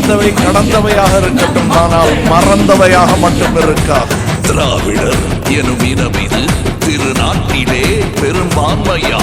நடந்தவை கடந்தவையாக இருக்கட்டும் ஆனால் மறந்தவையாக மட்டும் இருக்காது. திராவிடர் எனும் இனம் இது திருநாட்டிலே பெரும்பான்மையா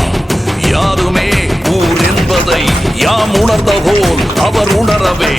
யாருமே ஊர் என்பதை யாம் உணர்ந்த போல் அவர் உணரவே.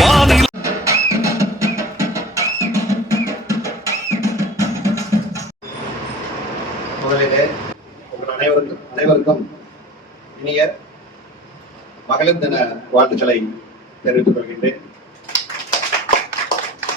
மாநில முதலிலே உங்கள் அனைவருக்கும் அனைவருக்கும் இனிய மகளிர் தின வாழ்த்துக்களை தெரிவித்துக் கொள்கின்றேன்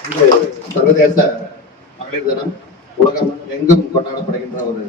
இது சர்வதேச மகளிர் தினம். உலகம் எங்கும் கொண்டாடப்படுகின்ற ஒரு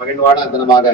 மகிழ்வான தினமாக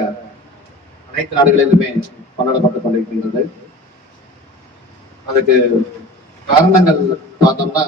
அனைத்து நாடுகளிலுமே கொண்டாடப்பட்டுக் கொண்டிருக்கின்றது. அதுக்கு காரணங்கள் பார்த்தோம்னா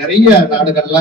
நிறைய நாடுகள்ல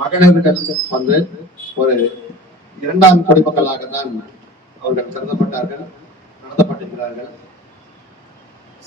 மகளிர்கள் வந்து ஒரு இரண்டாம் குடிமக்களாக தான் அவர்கள் கருதப்பட்டார்கள் நடத்தப்பட்டிருக்கிறார்கள்.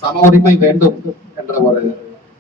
சம உரிமை வேண்டும் என்ற ஒரு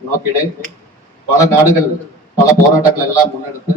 நோக்கிலே பல நாடுகள் பல போராட்டங்கள் எல்லாம் முன்னெடுத்து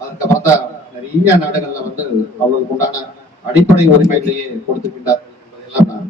அதுக்கப்புறம் தான் நிறைய நாடுகள்ல வந்து அவர்களுக்கு உண்டான அடிப்படை உரிமைகளையே கொடுத்துக்கின்றார்கள் என்பதையெல்லாம் நான்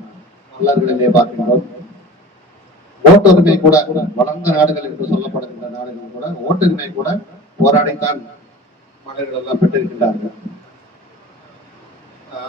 வரலாறுகளிலே பார்க்கின்றோம். ஓட்டுரிமை கூட வளர்ந்த நாடுகள் என்று சொல்லப்படுகின்ற நாடுகள் கூட ஓட்டுரிமை கூட போராடித்தான் மனிதர்கள் எல்லாம் பெற்றிருக்கின்றார்கள்.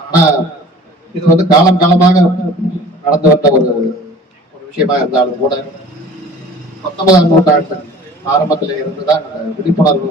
ஆனா இது வந்து காலம் காலமாக நடந்து வந்த ஒரு விஷயமா இருந்தாலும் கூட பத்தொன்பதாம் நூற்றாண்டு ஆரம்பத்தில் இருந்துதான் அந்த விழிப்புணர்வு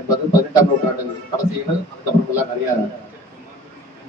என்பது பதினெட்டாம் நூற்றாண்டு கடைசியில் அதுக்கப்புறம் எல்லாம் நிறைய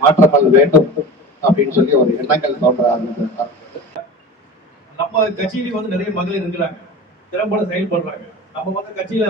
மாற்றங்கள் வேண்டும் அப்படின்னு சொல்லி ஒரு எண்ணங்கள் தோன்ற ஆரம்பித்தார் நம்ம கட்சியிலேயும் வந்து நிறைய மகளிர் இருக்கிறாங்க. திறம்பட செயல்படுறாங்க. நம்ம வந்து கட்சியில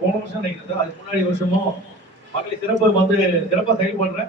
போன வருஷம் நினைக்கிறது அதுக்கு முன்னாடி வருஷமும் மகளிர் சிறப்பு வந்து சிறப்பாக செயல்படுற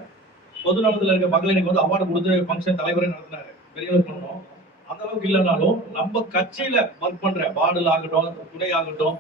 பொது நலத்துல இருக்க மகளிருக்கு வந்து அவார்டு கொடுத்து ஃபங்க்ஷன் தலைவரே நடத்தினாரு. பெரியவர் பண்ணோம். அந்த அளவுக்கு இல்லைனாலும் நம்ம கட்சியில ஒர்க் பண்ற வார்டில் ஆகட்டும் துறை ஆகட்டும்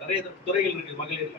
நிறைய துறைகள் இருக்கு மகளிர்ல.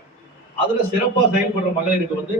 அதுல சிறப்பா செயல்படுற மகளிருக்கு வந்து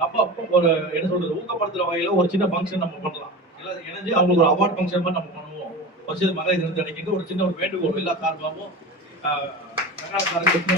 நம்ம ஒரு என்ன சொல்றது ஊக்கப்படுத்துற வகையில ஒரு சின்ன ஃபங்க்ஷன் நம்ம பண்ணலாம். இல்ல இணைஞ்சு அவங்களுக்கு ஒரு அவார்ட் ஃபங்க்ஷன் மாதிரி நம்ம பண்ணுவோம். வருஷத்து மகளிர் தினத்தை அன்னைக்கு ஒரு சின்ன ஒரு வேண்டுகோள் எல்லா சார்பாகவும்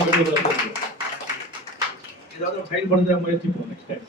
வேண்டுகோள் ஏதாவது செயல்படுத்த நெக்ஸ்ட் டைம்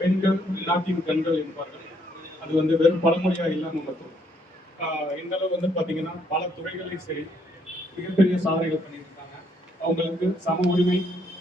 பெண்கள் எல்லாத்தையும் கண்கள் என்பார்கள். அது வந்து வெறும் பழமொழியாக இல்லாமல் மட்டும். இந்த அளவு வந்து பார்த்தீங்கன்னா பல துறைகளையும் சரி மிகப்பெரிய சாதனைகள் பண்ணியிருக்காங்க. அவங்களுக்கு சம உரிமை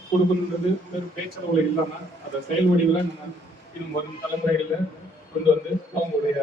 கொடுக்கணுன்றது வெறும் பேச்சளவுல இல்லாமல் அதை செயல் வடிவில் நம்ம இன்னும் வரும் தலைமுறைகளில் கொண்டு வந்து அவங்களுடைய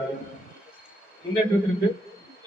முன்னேற்றத்திற்கு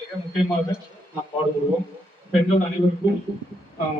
மிக முக்கியமாக நாம் பாடுபடுவோம். பெண்கள் அனைவருக்கும்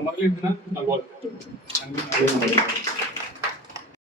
மகளிர் தின நல்வாழ்த்துக்கள். நன்றி நன்றி